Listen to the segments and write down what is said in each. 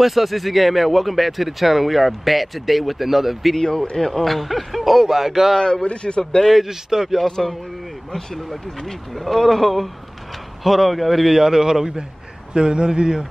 What's up, CC Gang, man? Welcome back to the channel. We are back today with another video. And, um, oh my God, but this is some dangerous stuff, y'all. So, wait, wait, wait. My shit look like it's leaking. hold on. Hold on, guys. Wait a minute, y'all. Hold on, we back. Doing another video.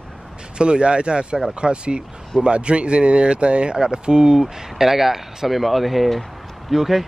So, look, y'all, I got a car seat with my drinks in it and everything. I got the food, and I got something in my other hand. You okay?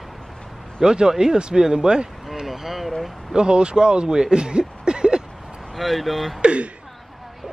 Your joint is spilling, boy. I don't know how though. Your whole scrawl's wet. How you doing?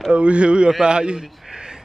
oh, we, we gonna find how you.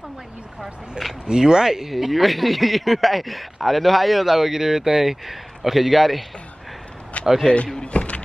I'm going to use a car seat. You right. You right. I didn't know how else I would get everything. Okay, you got it. Okay.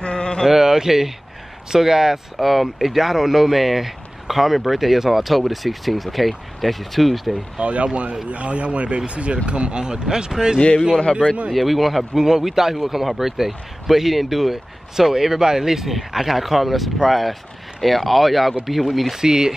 Uh, okay. So guys, um, if y'all don't know, man, Carmen's birthday is on October the 16th. Okay, that's just Tuesday. Oh, y'all want y'all y'all wanted baby CJ to come on her. That's crazy. Yeah, we wanted her birthday. month. Yeah, we want her. We want. We thought he would come on her birthday, but he didn't do it. So everybody, listen. I got Carmen a surprise, and all y'all gonna be here with me to see it.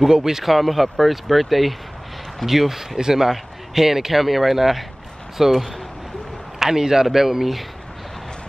We gonna wish Carmen her first birthday gift. is in my hand and camera right now. So I need y'all to bear with me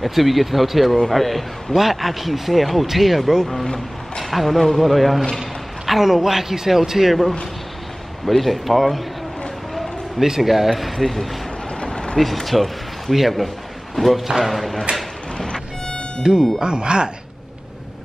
until we get to the hotel room. I- why I keep saying hotel, bro? I don't know. I don't know what's going on, y'all. I don't know why I keep saying hotel, bro. But this ain't Paul. Listen, guys, this is this is tough. We having a rough time right now. Dude, I'm hot.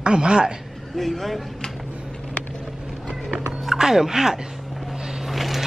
I'm hot. Yeah, you hungry? I am hot.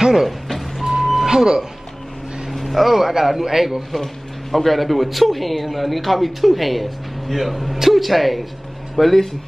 Hold up. Hold up. Oh, I got a new angle. I'm grabbing that bit with two hands now. Nigga call me two hands. Yeah. two chains. But listen,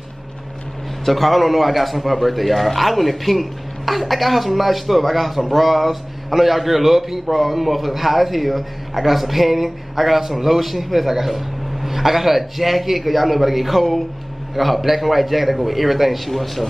so Carl don't know I got something for her birthday, y'all. I went in pink. I, I got her some nice stuff. I got her some bras. I know y'all girl love pink bras. Them motherfuckers high as hell. I got some panties. I got her some lotion. What else I got her? I got her a jacket, cause y'all know about to get cold. I got her black and white jacket that go with everything she wants. So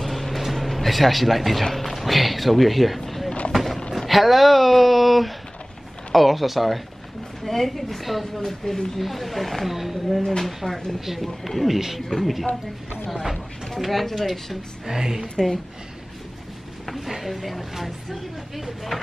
that's how she like it, y'all. Okay, so we are here. Hello. Oh, I'm so sorry. The egg disposable as good as you take. The linen apartment thing. Who is she? Who is? Congratulations. Hey. Okay.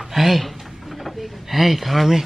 Hey. Hey, Carmen.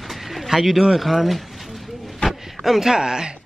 How you doing, Carmen? I'm tired.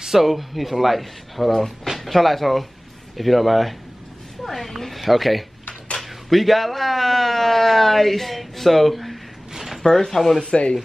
So, need some lights. Hold on. Turn lights on, if you don't mind. Okay. We got lights. So, first I want to say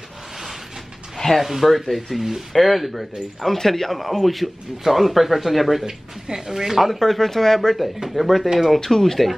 happy birthday to you. Early birthday. I'm telling you, I'm, I'm with you. So, I'm the first person to tell you happy birthday. Really? I'm the first person to have birthday. Their birthday is on Tuesday.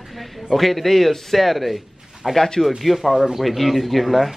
Okay, today is Saturday. I got you a gift already. I'm going to give you this gift now.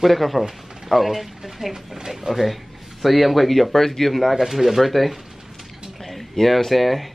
Where'd that come from? Oh, The paper for the baby. okay. So yeah, I'm going to give you your first gift now. I got you for your birthday. Okay. You know what I'm saying?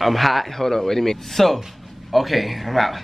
I'm hot. Hold on, wait a minute. So, okay, I'm out.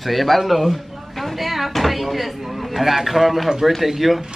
So everybody know Calm down. I you just. I got Carmen her birthday gift.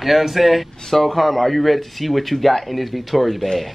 You know what I'm saying? So Carmen, are you ready to see what you got in this Victoria's bag?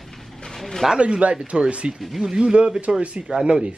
Now I know you like Victoria's Secret. You you love Victoria's Secret. I know this.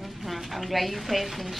Uh-huh. I'm glad you paid attention.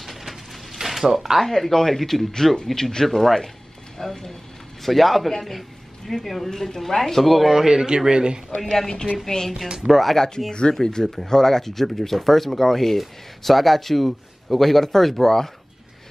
So I had to go ahead and get you the drip, get you dripping right. Okay. So y'all been, dripping looking right? so we're gonna go ahead and get ready. Or you got me dripping just. Bro, I got you Yes. dripping, dripping. Hold on, I got you dripping, dripping. So first I'm gonna go ahead. So I got you, we'll go ahead and go to the first bra.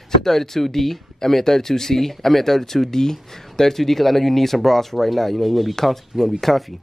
It's a 32D. I mean a 32C. I mean a 32D. 32D because I know you need some bras for right now. You know, you wanna be comfy. You wanna be comfy.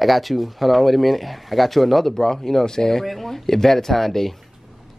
I got you, hold on, wait a minute. I got you another bra, you know what I'm saying? red one? Yeah, Valentine Day.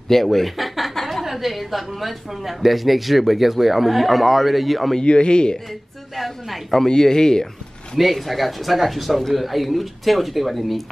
That way. It's like months from now. That's next year, but guess what? I'm a, I'm already a year, I'm a year ahead. It's 2019. I'm a year ahead. Next, I got you. So I got you something good. I you, tell me what you think about this neat.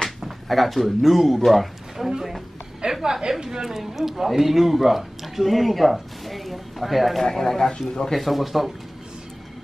I got you a new bra. Okay. Everybody, every girl named new, bro. Any new bra. Got you a There new you bra. There you go. Okay, I, I, and I got you. Okay, so we'll start.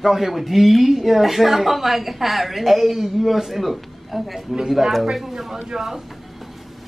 Go ahead with D. You know what I'm saying? oh my god, really? hey, you know what I'm saying? Look, Okay. you know you like Not those. breaking them on draws.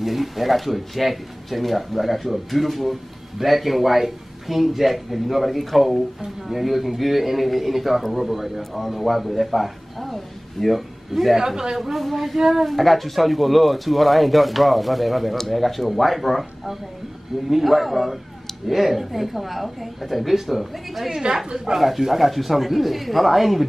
Yeah, you, I got you a jacket. Check me out. I got you a beautiful black and white pink jacket. Cause you know about to get cold. Uh-huh. You know you're looking good, and it, and it feel like a rubber right there. I don't know why, but that fire. Oh. Yep, exactly. like right. I got you something you gonna love too. Hold on, I ain't done the bras. My bad, my bad, my bad. I got you a white bra. Okay. You need white Oh. bra. Yeah, Everything come out. Okay. that's that good stuff. Look at Like you. strapless, I got you. I got you something Look at good. you. Hold on, I ain't even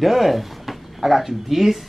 done. I got you this.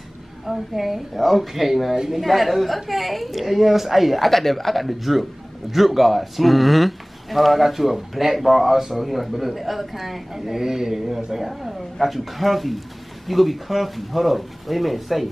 Okay. Okay, man. You, know, you got okay. Yeah, you know what I'm saying? Hey, I got the I got the drip, the drip guard, smooth. Mm-hmm. Hold on, I got you a black bra also. You know, but look, The other kind. yeah, you know what I'm saying? Oh. Got you comfy. You gonna be comfy. Hold up. Wait a minute. Say.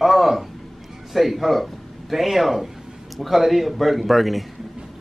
Uh. Say. Hold up. Bam. What color it is? Burgundy. Burgundy.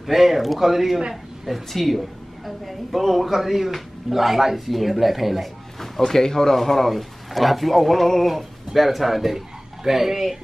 Bam. What color it is? That's teal. Okay. Boom, what color it is? You got Black. light teal Yep, and black panties. black. Okay, hold on, hold on. I got you. Oh, hold on, hold on. Valentine's Day. Bang. Red.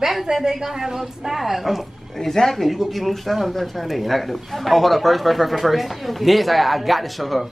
Valentine's Day gonna have old style. I'm, exactly. You go give me style on Valentine's Day. And I got to. How about Oh, hold on. you? First, first, first, first, first. Next, I, I got to show her.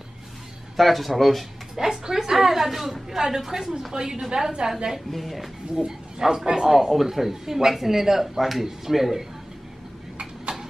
So I got you some lotion. That's Christmas. Ah. You gotta do you gotta do Christmas before you do Valentine's Day. Man, I'm, I'm all over the place. He Watch mixing this. it up. Watch this. Smell it.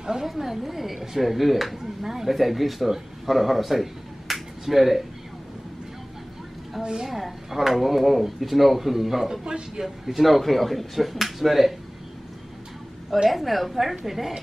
Oh, that's not good. That smell good. This is nice. That's that good stuff. Hold on, hold on. Say. Smell that. Oh yeah. Hold on, one more, one more. Get your nose clean. Hold The on. push gift. Get your nose clean. Okay. Sm- smell that. Oh, that smells perfect. That.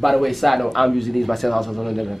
By the way, side note, I'm using these myself. Also, don't know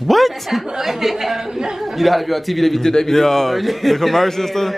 What? You know how to be on TV? They be they be Yeah, the commercial stuff.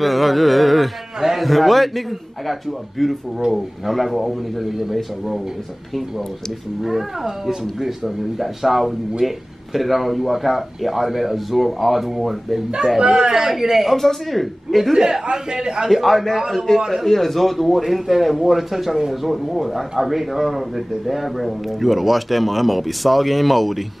What, nigga? I got you a beautiful robe. And I'm not gonna open it up yet, but it's a robe. It's a pink robe, so this some real, Wow. this oh. some good stuff. Man. You got to shower when you wet, put it on, you walk out, it automatically absorb all the water, baby. You fat. Who you that? I'm so serious. It do that. automatically It absorb automatically the it, water. it, it absorb the water. Anything that water touch on it absorb the water. I, I read the um the, the diagram. Man. You gotta watch that man. That man be soggy and moldy.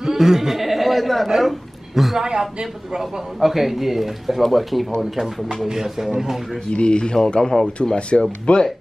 No, it's not, bro. Dry off then put the robe on. Okay, yeah. That's my boy King for holding the camera for me. You know what I'm saying? I'm hungry. He did. He hungry. I'm hungry too myself. But,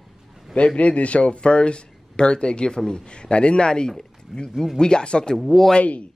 baby, this is your first birthday gift for me. Now, this not even. You, you, we got something way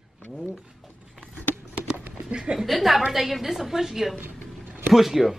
This not a birthday gift, this a push gift. push gift.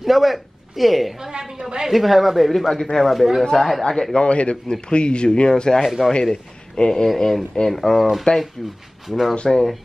You know what? Yeah. For having your This baby. for having my baby. This my gift for having my baby. You know what I'm saying? I had, to, I got to go ahead and, and please you. You know what I'm saying? I had to go ahead and and and, and, and um thank you. You know what I'm saying?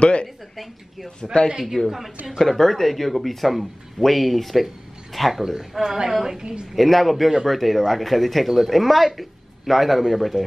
But It's a thank you gift. it's a thank you gift gift. Cause a birthday gift gonna be something way spectacular. Like Uh-huh. what? Can It's not gonna be on your birthday though, I- cause it take a little. It might. No, it's not gonna be your birthday.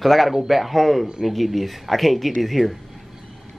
Cause I gotta go back home and get this. I can't get this here.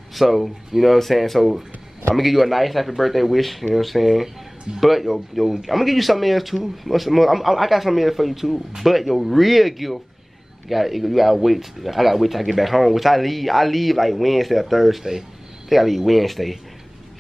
So you know what I'm saying. So I'm gonna give you a nice happy birthday wish. You know what I'm saying. But yo, yo, I'm gonna give you something else too. I'm, I got something else for you too. But your real gift, you got you gotta wait. I gotta wait till I get back home. Which I leave. I leave like Wednesday or Thursday. I think I leave Wednesday.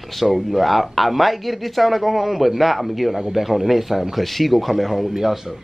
So you know, I, I might get it this time when I go home, but not. I'm gonna get it when I go back home the next time because she go coming home with me also.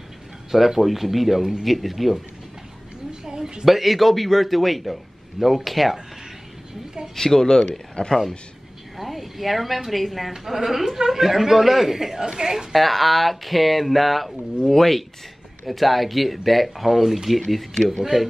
So therefore, you can be there when you get this gift. Okay, interesting. But it go be worth the wait though. No cap. Okay. She gonna love it. I promise. Alright, yeah, gotta remember these now. You gonna love it. okay. And I cannot wait until I get back home to get this gift. Okay.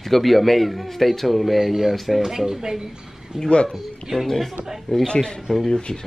It's gonna be amazing. Stay tuned, man. You know what I'm saying? Thank you, baby. You're welcome. You You know what I'm kiss saying? them, Let me kiss. Let me give you a kiss.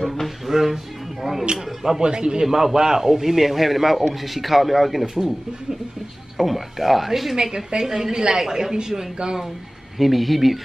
My boy Steve hit my wide open. He been having it mouth open since she called me. I was getting the food. Oh my We gosh. be making faces. We be like, if you shooting gone. He be he be.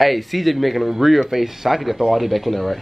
Hey, CJ be making a real face, so I could just throw all this back in there, right?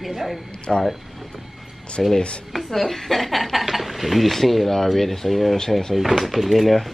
Yes, baby. All right. Say less. So, you just seen it already, so you know what I'm saying. So you just put it in there.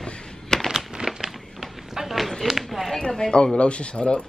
I know it's bad. Oh, the lotions. Hold up.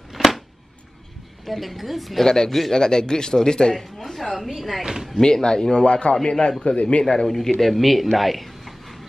Got the good smell. I got that good. I got that good stuff. This Got that One called midnight. midnight. You know why I call it midnight? Because at midnight when you get that midnight.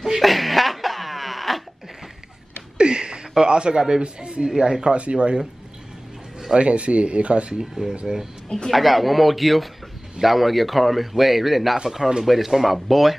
oh, also got baby. See, yeah, his car seat right here. Oh, you can't see it. Your car seat. You know what I'm saying? And I got one more gift that I want to give Carmen. Wait, really not for Carmen, but it's for my boy.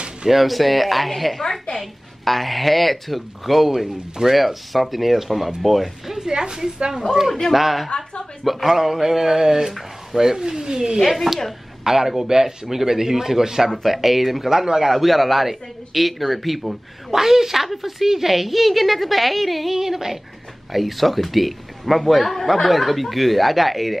You know what I'm saying? I had birthday. I had to go and grab something else for my boy. Let me see. I see something. Oh, then Nah. October But hold on, wait, wait, wait, wait. Yeah. Every year. I gotta go back when we go back to Houston, go shopping for Aiden because I know I got we got a lot of ignorant people. Why he shopping for CJ? He ain't getting nothing but Aiden. He ain't nobody. I eat suck a dick. My boy, my boy's gonna be good. I got Aiden.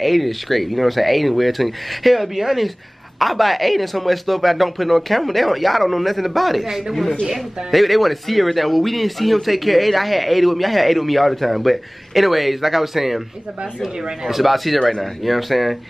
Aiden is straight. You know what I'm saying? Aiden weird to Hell, to be honest, I buy Aiden so much stuff I don't put it on camera. They don't, y'all don't know nothing about it. They want to see everything. They, they want to see everything. Well, we didn't see him take care of Aiden. I had Aiden with me. I had Aiden with me all the time. But anyways, like I was saying, it's about CJ right now. it's about CJ right now. You know what I'm saying?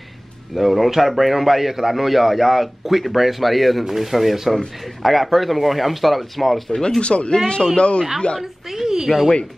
No, don't try to bring nobody else, cause I know y'all y'all quick to bring somebody else and, and something else. So I got first. I'm going. Here. I'm gonna start out with the smallest story. What you so you so nosy? I You got to see. you gotta wait.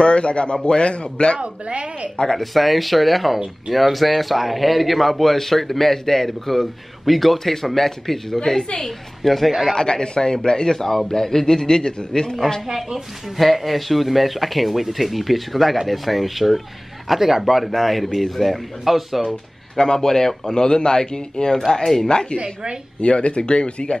First, I got my boy black. Oh, black. I got the same shirt at home. You know what I'm saying? So I oh. had to get my boy a shirt to match daddy because we go take some matching pictures. Let Okay? me see. You know what I'm saying? I got, I got the same black. It's just all black. This, this, this just this. And hat and some shoes. hat and shoes to match. I can't wait to take these pictures because I got that same shirt. I think I brought it down here to be exact. Also, got my boy that another Nike. You know, I, hey Nike. Is that gray? Yo, this a great one. He got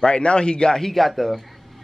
right now. He got he got the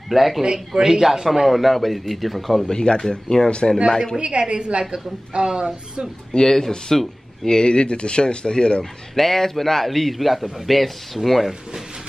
black and Black, gray, he got some on now, but it's, it's different colors. But he got the, you know what I'm saying, the No, Nike. what he got is like a uh, suit. Yeah, it's a suit. Yeah, it- it's just a shirt and stuff here though. Last but not least, we got the best one.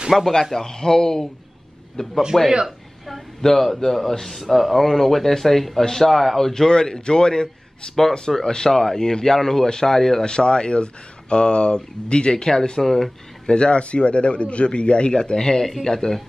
My boy got the whole, the wait, the the uh, uh, I don't know what they say. Asahd. Oh, Jordan Jordan sponsored Asahd. You if y'all don't know who Asahd is, Asahd is uh DJ Khaled's son. And as y'all see right there, that with the drip he got. He got the hat. He got the.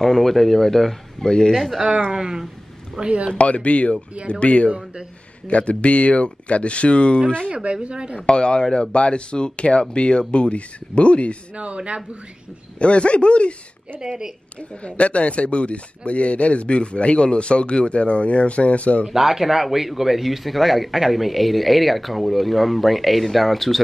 I don't know what that is right there, but yeah. That's um right here. oh, the bib, Yeah, the the bib. one that go on Got the bib. Got the the- shoes. Right here, baby. It's right there. Oh, all right there. Bodysuit, cap, bib, booties. Booties. No, not booties. It say booties. Yeah, that it. It's okay. That thing say booties. But yeah, that is beautiful. Like, he gonna look so good with that on. You know what I'm saying? So now I cannot wait to go back to Houston because I gotta I gotta make Aiden. Aiden gotta come with us. You know I'm gonna bring Aiden down too, so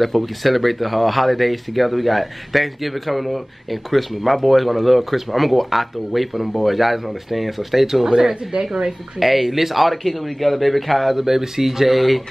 therefore we can celebrate the uh, holidays together. We got Thanksgiving coming up and Christmas. My boys gonna love Christmas. I'm gonna go out the way for them boys. Y'all just don't understand. So stay tuned I'm for trying that. to decorate for Christmas. Hey, listen, all the kids will be together. Baby Kaiser, baby CJ.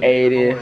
Aiden.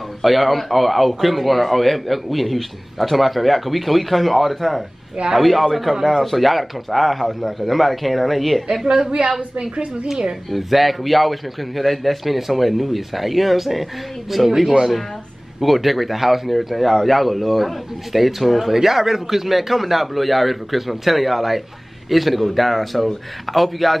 Oh yeah, I'm, oh, oh, Christmas going on. Oh, yeah, yeah, we in Houston. I told my family, yeah, cause we can we come here all the time. Yeah, Like, we I always come down, so y'all gotta come to our house now, cause nobody came down there yet. And plus, we always spend Christmas here. Exactly, we always spend Christmas here. That, that's spending somewhere new this time. You know what I'm saying? So we going to we gonna decorate the house and everything. Y'all y'all gonna love. it. Stay tuned for it. If y'all ready for Christmas, man, comment down below. Y'all ready for Christmas? I'm telling y'all, like it's gonna go down. So I hope you guys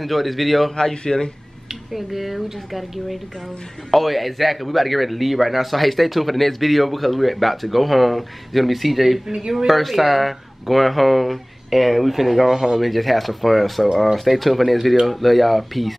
enjoyed this video. How you feeling? I feel good. We just gotta get ready to go. Oh yeah, exactly. We about to get ready to leave right now. So hey, stay tuned for the next video because we're about to go home. It's gonna be CJ Finna get real, first time going home, and we finna go home and just have some fun. So uh, stay tuned for the next video. Love y'all. Peace.